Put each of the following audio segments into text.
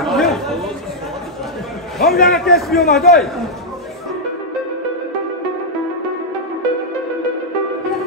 fraco, viu? Vamos esse viu nós dois?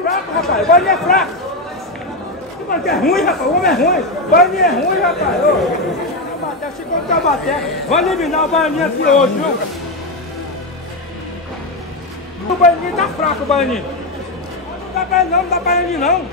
Fraco, rapaz. O é fraco. O Bahia é ruim, rapaz. O homem é ruim. O Bahia é ruim, rapaz. Ô. Chico de Tabaté. Vai eliminar o Bahia aqui hoje, viu? O Bahia tá fraco, o. Não dá pra ele não, não dá pra ele não.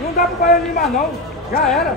Não dá pro Bahia mais não. Já era.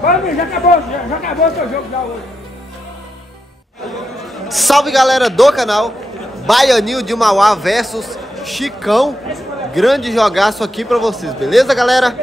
Já acabou, já, já acabou o seu jogo já hoje. Salve galera do canal. Baianinho de Mauá versus Chicão. Grande jogaço aqui pra vocês, beleza galera?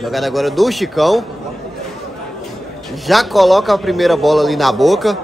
Jogada agora do Chicão. Já coloca a primeira bola ali na boca.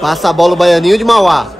Passa a bola o Baianinho de Mauá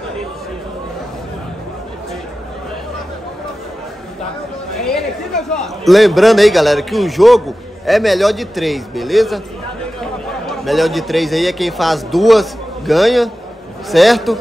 Lembrando aí, galera, que o jogo é melhor de três, beleza? Melhor de três aí é quem faz duas, ganha, certo?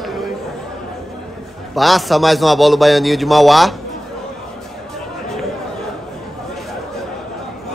Passa mais uma bola o Baianinho de Mauá.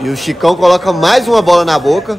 E o Chicão coloca mais uma bola na boca.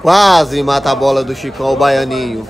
Quase mata a bola do Chicão, o Baianinho.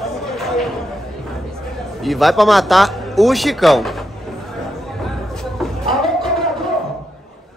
E vai para matar o Chicão.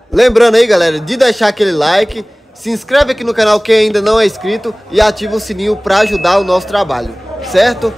Lembrando aí, galera, de deixar aquele like, se inscreve aqui no canal quem ainda não é inscrito e ativa o sininho para ajudar o nosso trabalho, certo?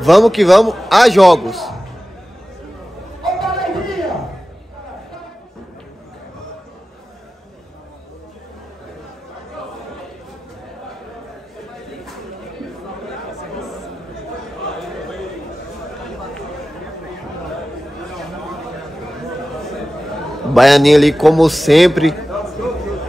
Vamos que vamos a jogos. Baianinho ali, como sempre,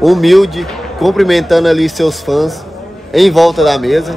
humilde, cumprimentando ali seus fãs em volta da mesa.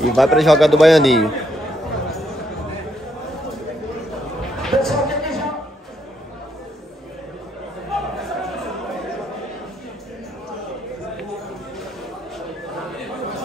E vai para jogar do Baianinho.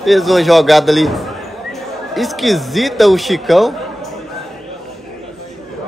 Fez uma jogada ali esquisita o Chicão.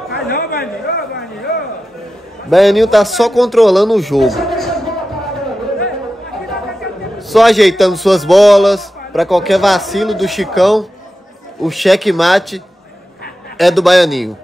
Vai não, Bahia. Ô, Bahia. Baianinho tá só controlando o jogo. Só ajeitando suas bolas. Para qualquer vacilo do Chicão, o checkmate é do Baianinho.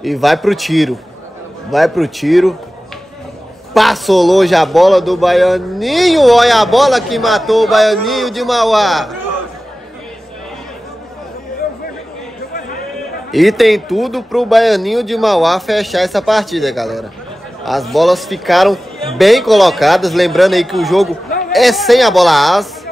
E vai pro tiro. Vai pro tiro. Passou longe a bola do Baianinho. Olha a bola que matou o Baianinho de Mauá. E tem tudo pro Baianinho de Mauá fechar essa partida, galera. As bolas ficaram bem colocadas. Lembrando aí que o jogo é sem a bola as.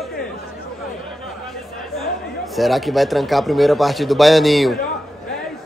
Será que vai trancar a primeira partida do Baianinho? 10,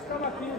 estamos aqui.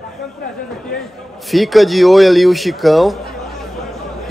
Passando 300 aqui, hein? Fica de olho ali o Chicão.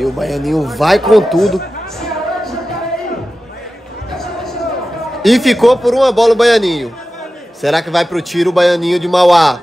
E o Baianinho vai com tudo. E ficou por uma bola o Baianinho. Será que vai pro tiro o Baianinho de Mauá?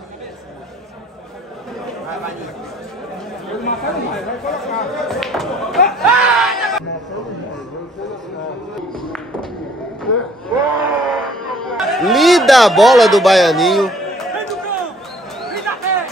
Linda a bola do Baianinho. Vem do cão! Vem da ré!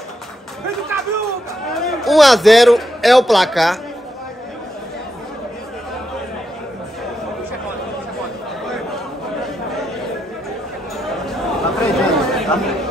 Vem do cabruca! 1 a 0 é o placar. Já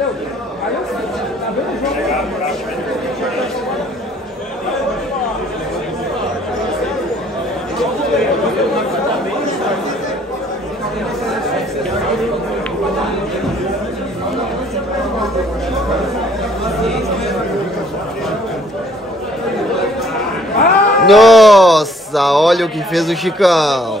olha o que fez o Chicão.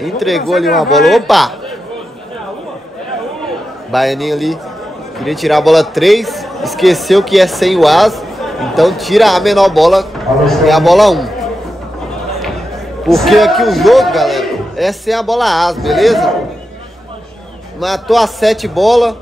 Entregou ali uma bola. Opa! Baianinho ali. Queria tirar a bola 3. Esqueceu que é sem o as. Então tira a menor bola. É a bola 1. Porque aqui o jogo, galera, é sem a bola as, beleza? Matou as 7 bolas.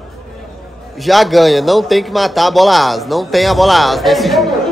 Já ganha. Não tem que matar a bola as. Não tem a bola as nesse jogo.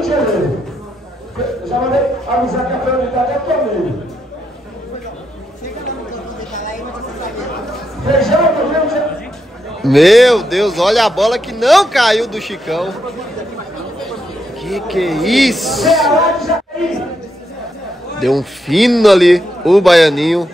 Já mandei avisar que a prioridade é comigo. Meu Deus, olha a bola que não caiu do Chicão. Que que é isso? Deu um fino ali o Baianinho.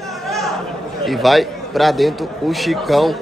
E vai pra dentro o Chicão.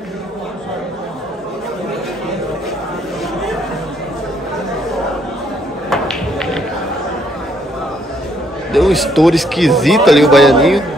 Deu um estouro esquisito ali o Baianinho.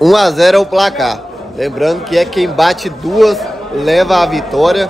1 a 0 é o placar. Lembrando que é quem bate duas leva a vitória.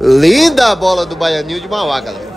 Linda a bola do Baianinho de Mauá, galera.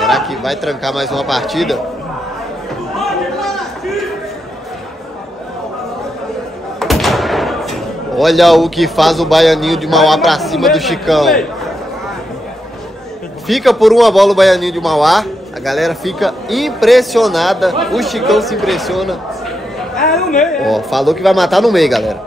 Será que vai trancar mais uma partida? Olha o que faz o Baianinho de Mauá pra cima do Chicão. Fica por uma bola o Baianinho de Mauá. A galera fica impressionada. O Chicão se impressiona. Ó, falou que vai matar no meio, galera.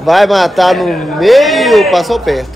Vai matar no meio. Passou perto.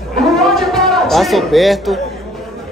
Passou perto.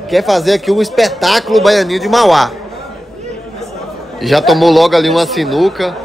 Quer fazer aqui um espetáculo Baianinho de Mauá. Já tomou logo ali uma sinuca.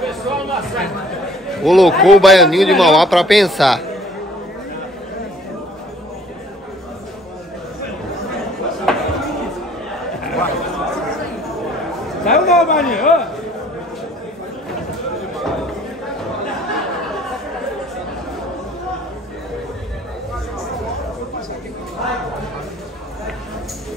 Colocou o Baianinho de Mauá para pensar.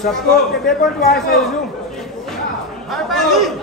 Só ficou beber quanto ar isso aí, viu? Vai, vai ali!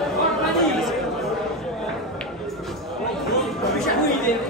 Bicho é ruim dele.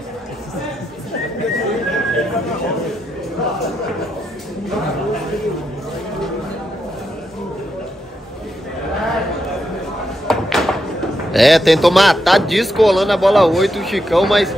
É, tentou matar descolando a bola 8 o Chicão, mas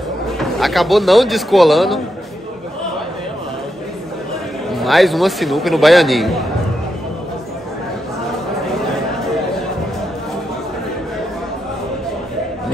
acabou não descolando. Mais uma sinuca no Baianinho.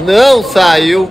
Não saiu.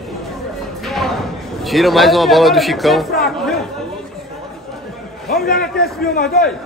Tira mais uma bola do Chicão. Vamos jogar aqui esse mil nós dois?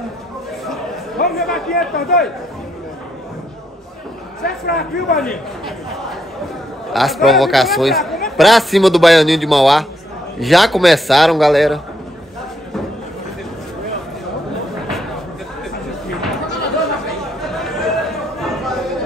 Vamos jogar 500 nós dois? Você é fraco, viu, Baninho? As provocações pra cima do Baianinho de Mauá já começaram, galera.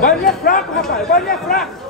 Baninho é fraco, rapaz. Baninho é fraco.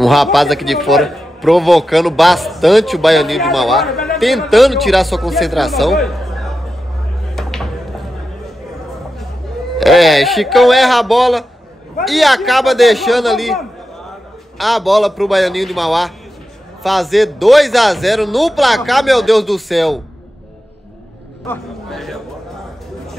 Um rapaz aqui de fora provocando bastante o Baianinho de Mauá, tentando tirar sua concentração. É, Chicão erra a bola e acaba deixando ali a bola pro Baianinho de Mauá fazer 2 a 0 no placar, meu Deus do céu.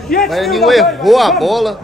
O Baianinho errou a bola.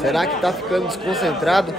Será que tá ficando desconcentrado?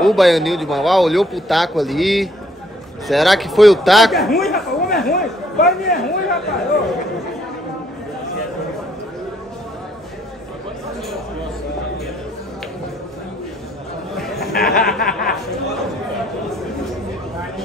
O Baianinho de Mauá olhou pro taco ali. Será que foi o taco? É ruim, rapaz. O homem é ruim. O Baianinho é ruim, rapaz.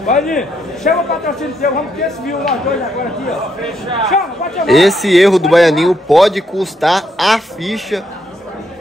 Baianinho, chama o patrocínio teu. Vamos ter esse mil nós dois agora aqui, ó. Chama, pode Esse erro do Baianinho pode custar a ficha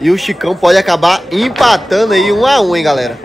e o Chicão pode acabar empatando aí um a um, hein, galera.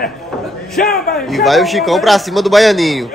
E vai o Chicão pra cima do Baianinho.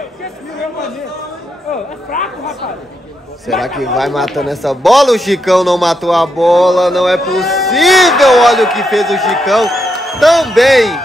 Será que vai matando essa bola? O Chicão não matou a bola, não é possível. Olha o que fez o Chicão também.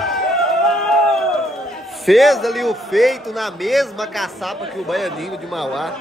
Fez ali o feito na mesma caçapa que o Baianinho de Mauá.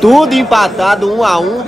Tudo empatado, um a um.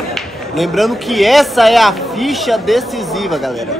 Lembrando que essa é a ficha decisiva, galera.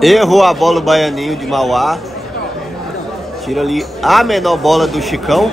Errou a bola o Baianinho de Mauá. Tira ali a menor bola do Chicão.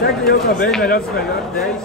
Segue eu também, melhor dos melhores, 10.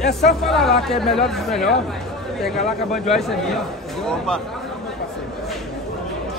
É só falar lá que é melhor dos melhores. Pegar lá com a Bandiola é minha. Opa!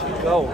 Chicão.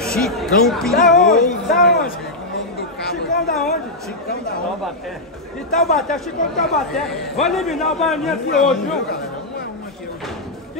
Chicão perigoso. Da onde? Chicão da onde? Chicão da onde? Taubaté. De Taubaté, Chicão de Taubaté. Vai eliminar o Baianinho aqui hoje, viu?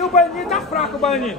E o Baianinho tá fraco, o Baianinho.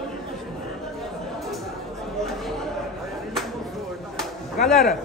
Galera,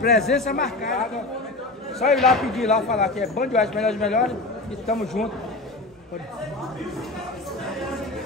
presença marcada. Só ir lá pedir lá, falar que é Band Oeste, melhores melhores. E tamo junto. Pode.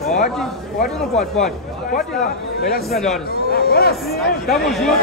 Pode, pode ou não pode? Pode. Pode ir lá. Melhores melhores. Agora sim, Tamo junto.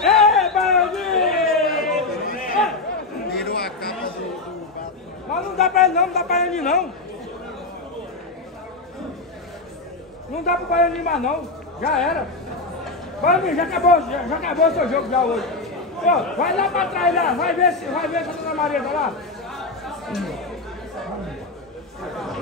Ei, Baianinho! Tirou a capa do, Mas não dá pra ele não, não dá pra ele não. Não dá pro Baianinho mais não. Já era. Baianinho, já acabou, já, já acabou o seu jogo já hoje. Vai lá pra trás lá, vai ver se, vai ver se a Maria tá lá.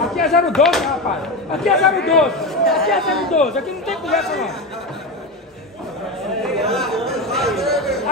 Aqui é 012, rapaz. Aqui é 012. Aqui é 012. Aqui não tem conversa, não.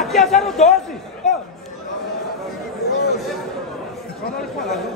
Aqui é 012. Oh. Fala ali falar, viu?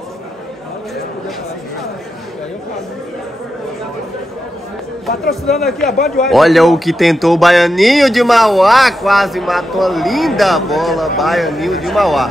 Patrocinando aqui a Band Olha o que tentou o Baianinho de Mauá. Quase matou a linda bola. Baianinho de Mauá.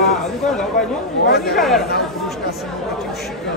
Ah, não vai não, vai não, vai nem já era. O Chicão.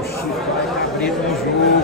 O Chicão vai abrir no jogo.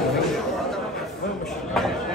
Vamos, Chicão.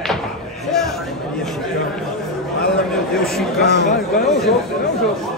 Meu Deus, Chicão. Ganhou o jogo, ganhou o jogo.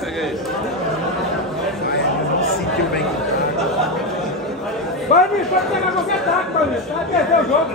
Pega aí. Não sentiu bem. Vai, Nilson, pode pegar qualquer taco, vai, Nilson. Vai perder o jogo.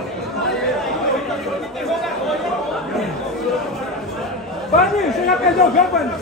Paninho, você já perdeu o jogo, Paninho?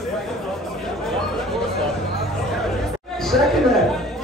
Será que não é?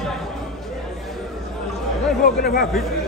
Eu não vou gravar vídeo.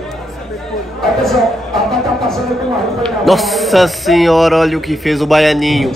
Nossa senhora, olha o que fez o Baianinho.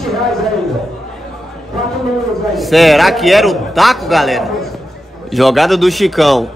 Será que era o taco, galera? Jogada do Chicão.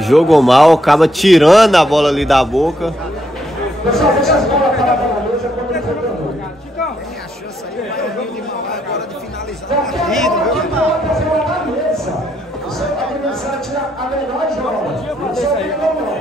Jogou mal, acaba tirando a bola ali da boca. Pessoal, deixa as bolas para a mesa quando ele tocando. Tem a chance aí, o Baianinho de Mauá agora de finalizar a partida, viu, irmão? Você vai começar a tirar a melhor joga. Você vai pegar a bola.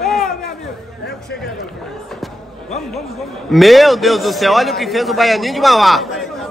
Ô, meu amigo. É o que cheguei agora. Vamos, vamos, vamos. Meu Deus do céu, olha o que fez o Baianinho de Mauá.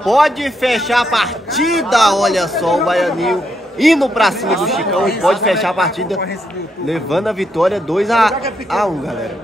Pode fechar a partida, olha só o Baianinho indo pra cima do Chicão. Pode fechar a partida, levando a vitória 2 a, a 1, galera.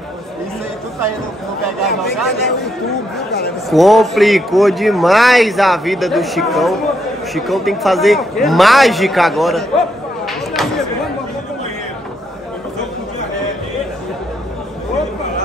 Complicou demais a vida do Chicão. O Chicão tem que fazer mágica agora.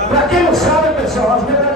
Pra quem não sabe, pessoal, as melhores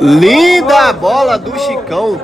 Linda bola do Chicão.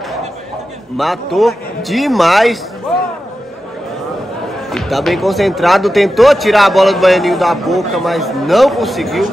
Matou demais. E tá bem concentrado. Tentou tirar a bola do Baianinho da boca, mas não conseguiu.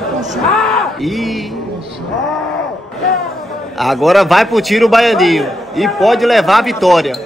E Agora vai pro tiro o Baianinho. E pode levar a vitória.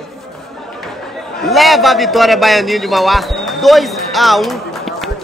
Leva a vitória Baianinho de Mauá. 2 a 1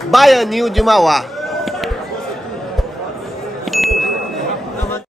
Baianinho de Mauá.